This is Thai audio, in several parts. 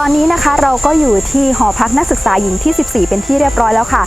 ตอนนี้นะคะเราก็อยู่ที่หอพักนักศึกษาหญิงที่ 14 เป็นที่เรียบร้อยแล้วค่ะ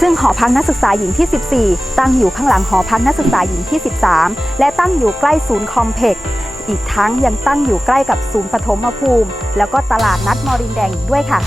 ซึ่งหอพักนักศึกษาหญิงที่ 14 ตั้งอยู่ข้างหลังหอพักนักศึกษาหญิงที่ 13 และตั้งอยู่ใกล้ศูนย์คอมเพล็กซ์อีกทั้งยังตั้งอยู่ใกล้กับศูนย์ปฐมภูมิ แล้วก็ตลาดนัดมอรินแดงอีกด้วยค่ะ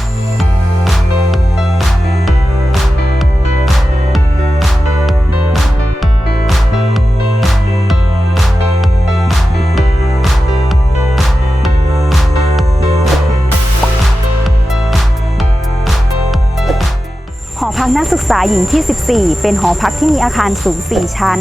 นักศึกษาหญิงที่ 14 เป็นหอพักที่มีอาคารสูง 4 ชั้น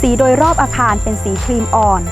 สีโดยรอบอาคารเป็นสีครีมอ่อน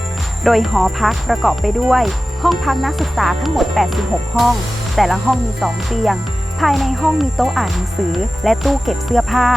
โดยหอพักประกอบไปด้วย ห้องพักนักศึกษาทั้งหมด 86 ห้อง แต่ละห้องมี 2 เตียง ภายในห้องมีโต๊ะอ่านหนังสือ และตู้เก็บเสื้อผ้า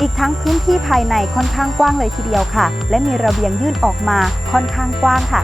อีกทั้งพื้นที่ภายในค่อนข้างกว้างเลยทีเดียวค่ะ และมีระเบียงยื่นออกมาค่อนข้างกว้างค่ะ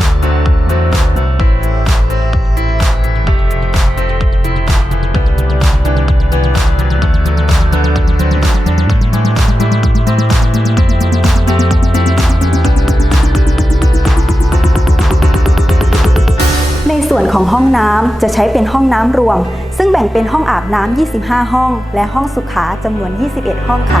ส่วนของห้องน้ำจะใช้เป็นห้องน้ำรวม ซึ่งแบ่งเป็นห้องอาบน้ำ 25 ห้อง และห้องสุขาจำนวน 21 ห้องค่ะ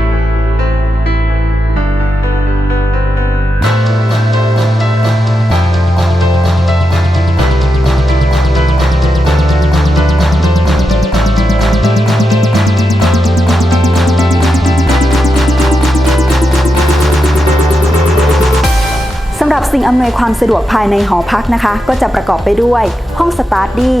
รับสิ่งอำนวยความสะดวกภายในหอพักนะคะ ก็จะประกอบไปด้วย ห้องสตาร์ดี้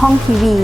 ห้องทีวี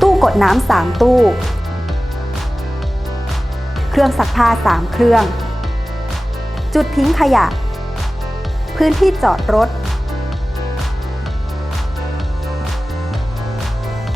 ตู้กดน้ำ3ตู้ เครื่องซักผ้า3เครื่อง จุดทิ้งขยะ พื้นที่จอดรถ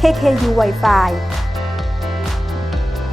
KKU Wi-Fi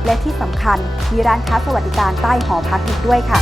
และที่สำคัญมีร้านค้าสวัสดิการใต้หอพักอีกด้วยค่ะ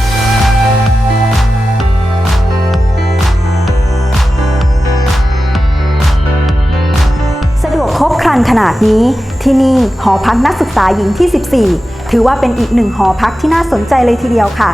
สะดวกครบครันขนาดนี้ ที่นี่หอพักนักศึกษาหญิงที่ 14 ถือว่าเป็นอีกหนึ่งหอพักที่น่าสนใจเลยทีเดียวค่ะ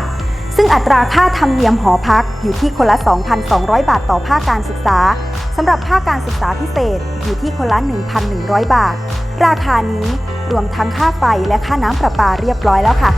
ซึ่งอัตราค่าธรรมเนียมหอพักอยู่ที่คนละ 2,200 บาทต่อภาคการศึกษาสำหรับภาคการศึกษาพิเศษอยู่ที่คนละ 1,100 บาท ราคานี้รวมทั้งค่าไฟและค่าน้ำประปาเรียบร้อยแล้วค่ะ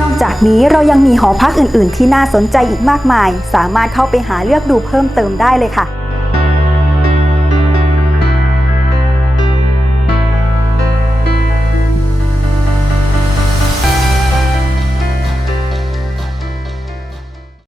นอกจากนี้เรายังมีหอพักอื่น ๆ ที่น่าสนใจอีกมากมาย สามารถเข้าไปหาเลือกดูเพิ่มเติมได้เลยค่ะ